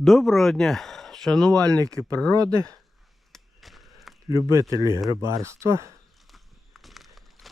Доброго дня, шанувальники природи, любителі грибарства,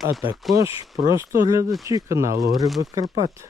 а також просто глядачі каналу Гриби Карпат.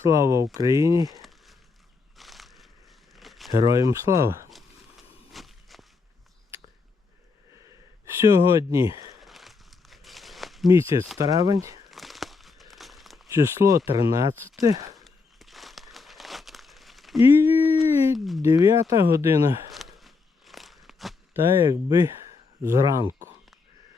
Слава Україні! Героям слава! Сьогодні місяць травень, число 13 і 9 година. Та якби зранку.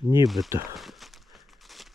Нібито.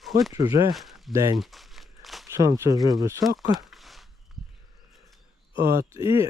Хоч уже день. Сонце вже високо. От і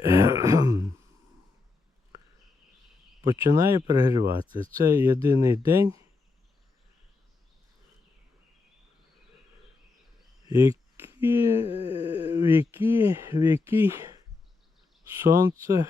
починає перегріватися. Це єдиний день. Які, в які, в який сонце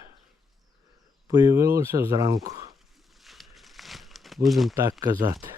появилося зранку. Будемо так казати.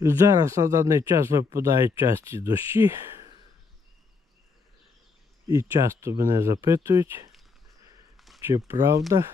Зараз на даний час випадають часті дощі. І часто мене запитують, чи правда,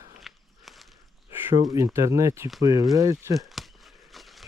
що в інтернеті появляється,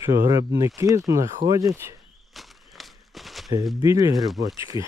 що грибники знаходять е, білі грибочки.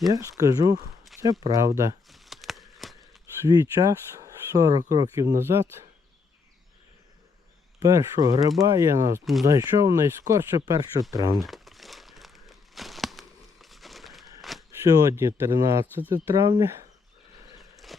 Я скажу, це правда. Свій час, 40 років назад, першого гриба я знайшов найскорше 1 травня. Сьогодні 13 травня,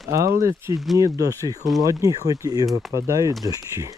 але ці дні досить холодні, хоч і випадають дощі.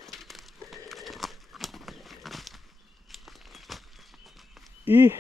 І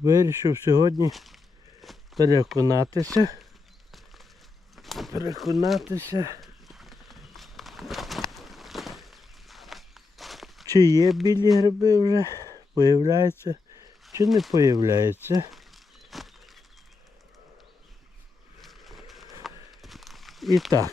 вирішив сьогодні переконатися. Переконатися. Чи є білі гриби вже, появляються, чи не появляються. І так,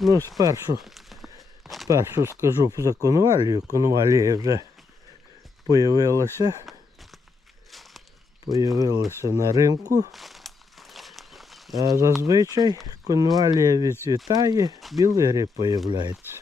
ну спершу, спершу скажу за конвалію. Конвалія вже появилася. Появилася на ринку. А зазвичай конвалія відцвітає, білий гриб появляється.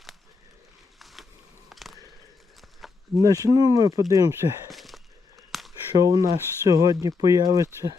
Значить, ну ми подивимося, що у нас сьогодні появиться.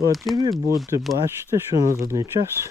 От і ви будете бачити, що на даний час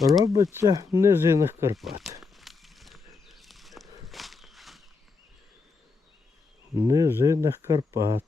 робиться в низинах Карпат. В низинах Карпат.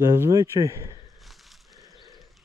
Зазвичай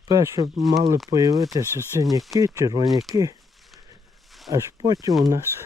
перше мали появитися синяки, червоняки, аж потім у нас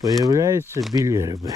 появляються білі гриби.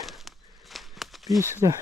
Після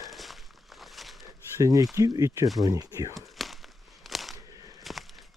синяків і червоняків.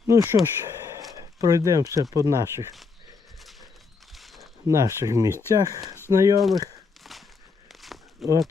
Ну що ж, пройдемося по наших наших місцях знайомих. От.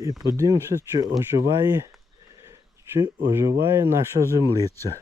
І подивимося, чи оживає, чи оживає наша землиця.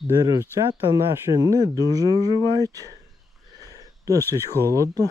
Деревцята наші не дуже оживають. Досить холодно.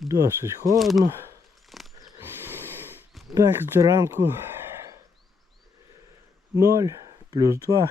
Досить холодно. Так, зранку 0, плюс 2,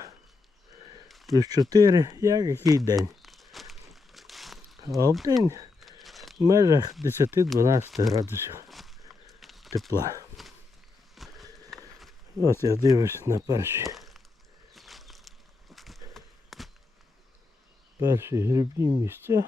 плюс 4, як який день. А в день межах 10-12 градусів тепла. От я дивлюсь на перші. Перші грибні місця.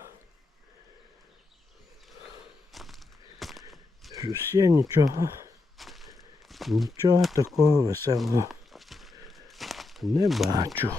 Щось я нічого. Нічого такого веселого не бачу.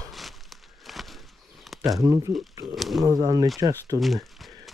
Так, ну тут на даний час тут не,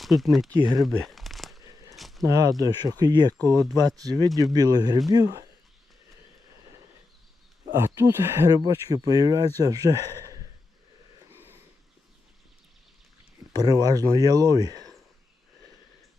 тут не ті гриби. Нагадую, що є коло 20 видів білих грибів. А тут грибочки появляються вже переважно ялові.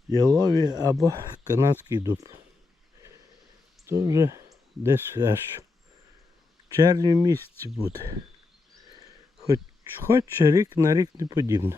Ялові або канадський дуб. То вже десь аж в червні місяці буде. Хоч, хоч рік на рік не подібне.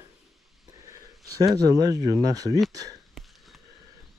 Все залежить у нас від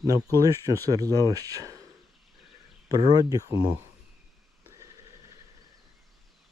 навколишнього середовища, природних умов.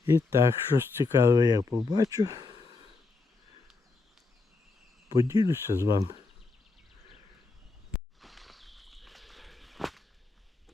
І так, щось цікаве я побачу. Поділюся з вами.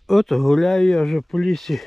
От гуляю я вже по лісі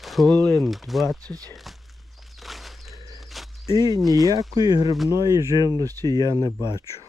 хвилин 20. І ніякої грибної живності я не бачу.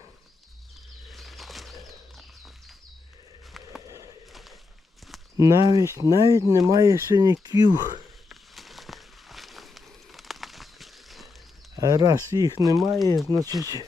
Навіть навіть немає синяків. А раз їх немає, значить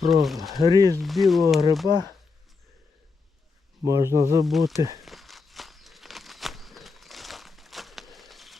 про ріст білого гриба можна забути.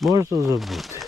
Можна забути.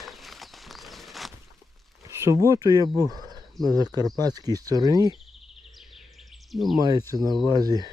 Суботу я був на Закарпатській стороні. Ну, мається на увазі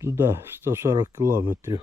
туди 140 кілометрів.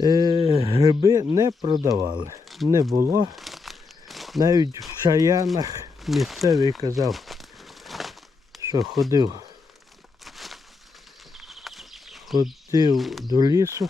Е, гриби не продавали. Не було. Навіть в шаянах місцевий казав, що ходив. Ходив до лісу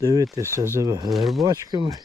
дивитися за грибочками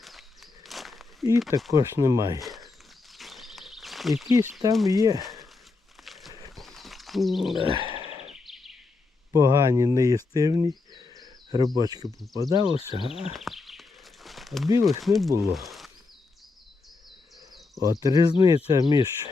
і також немає. Якісь там є погані, неїстивні. Грибочки попадалися, а білих не було. От різниця між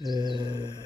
е,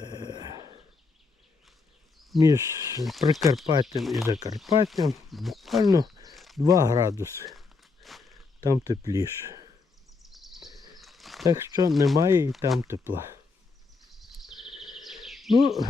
між Прикарпаттям і Закарпаттям буквально 2 градуси. Там тепліше. Так що немає і там тепла. Ну,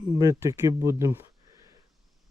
ми таки будемо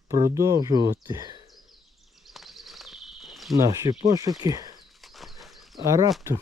продовжувати наші пошуки. А раптом,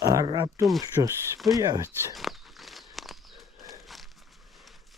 а раптом щось появиться.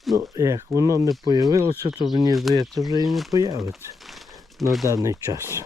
Ну, як воно не появилося, то мені здається вже і не появиться на даний час.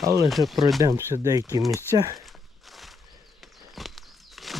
Але вже пройдемося деякі місця.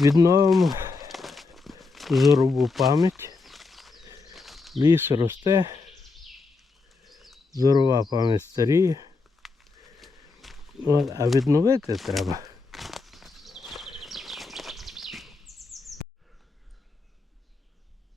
Відновимо зорову пам'ять. Ліс росте. Зорова пам'ять старіє. От, а відновити треба.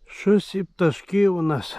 Щось і пташки у нас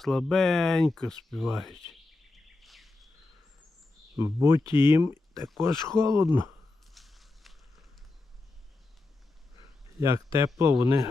слабенько співають. Мабуть, їм також холодно. Як тепло, вони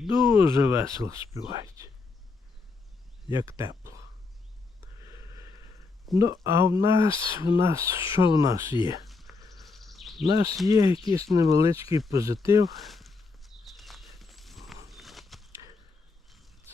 дуже весело співають. Як тепло. Ну, а в нас, в нас, що в нас є? У нас є якийсь невеличкий позитив.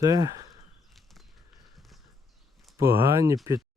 Це погані під...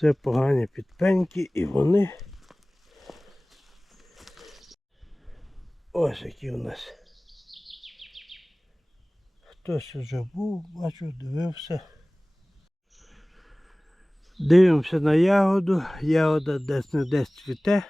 Це погані підпеньки і вони ось які у нас. Хтось вже був, бачу, дивився. Дивимося на ягоду, ягода десь не десь цвіте.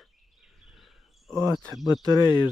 От, батарею